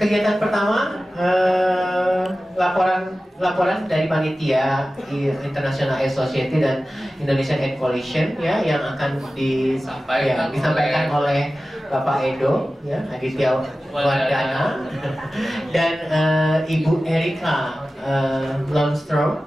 kegiatan pertama eh, laporan laporan dari panitia International Air Society dan Indonesian Air Coalition ya yang akan disampaikan, ya, disampaikan oleh Bapak Edo ya Aditya Wardana. Dan uh, Ibu Erika uh, Longstrom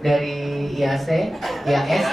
dari IAC IAS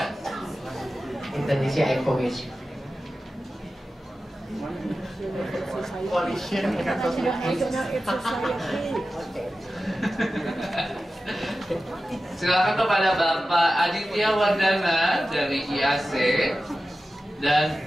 Indonesia Air Commission coalition Silakan kepada Bapak Aditya Wardana dari IAC dan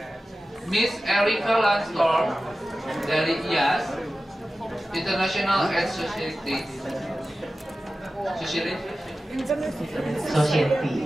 Miss Erika Lanstorm dari IAS International Aid Society. Society? Society.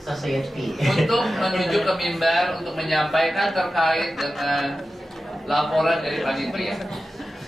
Society. Untuk menuju ke mimbar untuk menyampaikan terkait dengan laporan dari panitia.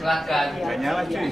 Silahkan. Gak nyala cuy.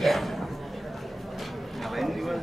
Nyalain gimana?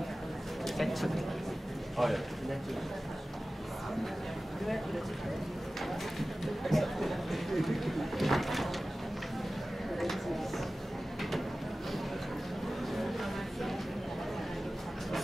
Oh ya.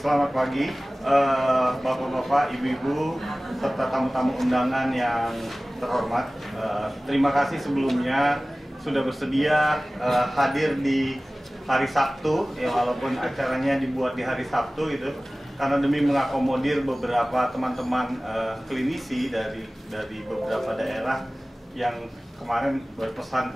Selamat pagi, uh, bapak-bapak, ibu-ibu, serta tamu-tamu undangan yang terhormat. Uh, terima kasih sebelumnya sudah bersedia uh, hadir di hari Sabtu ya walaupun acaranya dibuat di hari Sabtu gitu. Karena demi mengakomodir beberapa teman-teman uh, klinisi dari dari beberapa daerah yang kemarin berpesan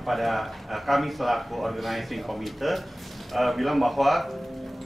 kepada uh, kami selaku organizing komite uh, bilang bahwa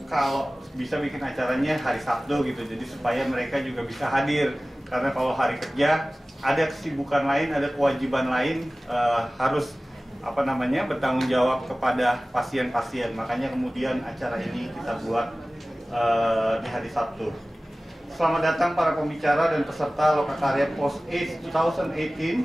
kalau bisa bikin acaranya hari Sabtu gitu jadi supaya mereka juga bisa hadir. Karena kalau hari kerja ada kesibukan lain ada kewajiban lain uh, harus apa namanya bertanggung jawab kepada pasien-pasien. Makanya kemudian acara ini kita buat uh, di hari Sabtu. Selamat datang para pembicara dan peserta Lokakarya Post AIDS 2018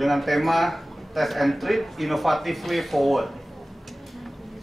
dengan tema Test and Treat Innovative Way Forward.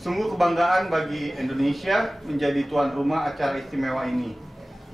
Sungguh kebanggaan bagi Indonesia menjadi tuan rumah acara istimewa ini,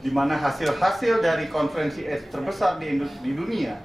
di mana hasil-hasil dari konferensi AIDS terbesar di, di dunia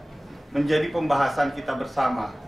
menjadi pembahasan kita bersama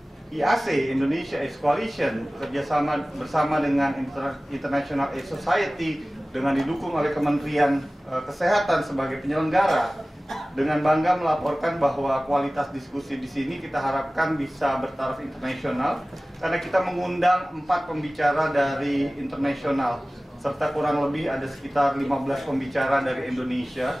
IAC Indonesia AIDS Coalition kerjasama bersama dengan International AIDS Society dengan didukung oleh Kementerian uh, Kesehatan sebagai penyelenggara. Dengan bangga melaporkan bahwa kualitas diskusi di sini kita harapkan bisa bertaraf internasional karena kita mengundang empat pembicara dari internasional serta kurang lebih ada sekitar 15 pembicara dari Indonesia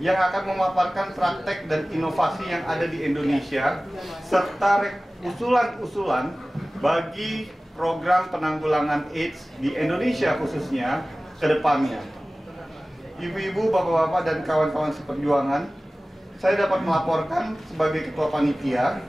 yang akan memaparkan praktek dan inovasi yang ada di Indonesia serta usulan-usulan bagi program penanggulangan AIDS di Indonesia khususnya ke depannya. Ibu-ibu, bapak-bapak, dan kawan-kawan seperjuangan, saya dapat melaporkan sebagai ketua panitia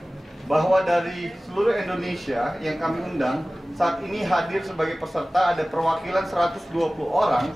bahwa dari seluruh Indonesia yang kami undang, saat ini hadir sebagai peserta ada perwakilan 120 orang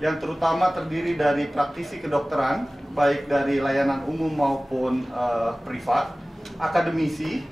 yang terutama terdiri dari praktisi kedokteran, baik dari layanan umum maupun uh, privat, akademisi,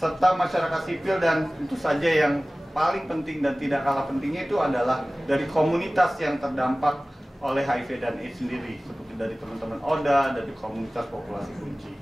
serta masyarakat sipil dan tentu saja yang paling penting dan tidak kalah pentingnya itu adalah dari komunitas yang terdampak oleh HIV dan AIDS sendiri dari teman-teman ODA dari komunitas populasi kunci.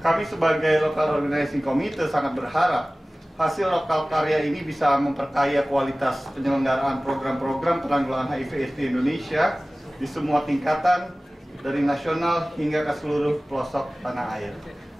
Kami sebagai Local Organizing Committee sangat berharap hasil lokal karya ini bisa memperkaya kualitas penyelenggaraan program-program penanggulangan HIV AIDS di Indonesia di semua tingkatan dari nasional hingga ke seluruh pelosok tanah air.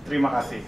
Terima kasih.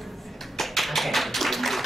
Okay.